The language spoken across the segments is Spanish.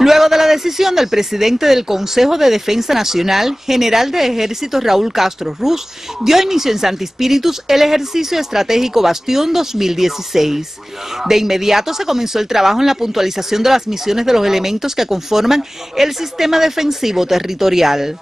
Luego de la decisión del presidente del Consejo de Defensa Nacional, general de Ejército Raúl Castro Ruz, dio inicio en Santi Spiritus el ejercicio estratégico Bastión 2016. De inmediato se comenzó el trabajo en la puntualización de las misiones de los elementos que conforman el sistema defensivo territorial.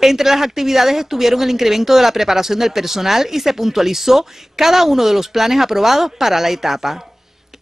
Entre las actividades estuvieron el incremento de la preparación del personal y se puntualizó cada uno de los planes aprobados para la etapa.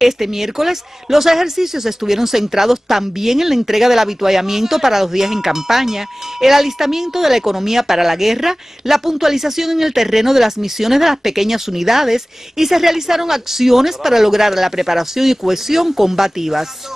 Este miércoles, los ejercicios estuvieron centrados también en la entrega del habituallamiento para los días en campaña, el alistamiento de la economía para la guerra, la puntualización en el terreno de las misiones de las pequeñas unidades y se realizaron acciones para lograr la preparación y cohesión combativas.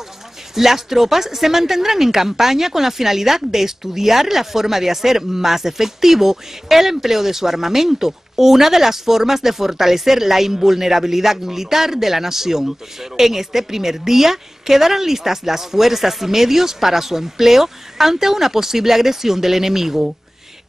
Las tropas se mantendrán en campaña con la finalidad de estudiar la forma de hacer más efectivo el empleo de su armamento, una de las formas de fortalecer la invulnerabilidad militar de la nación. En este primer día quedarán listas las fuerzas y medios para su empleo ante una posible agresión del enemigo.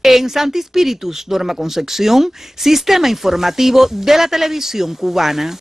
En Santi Spiritus, Norma Concepción, Sistema Informativo de la Televisión Cubana.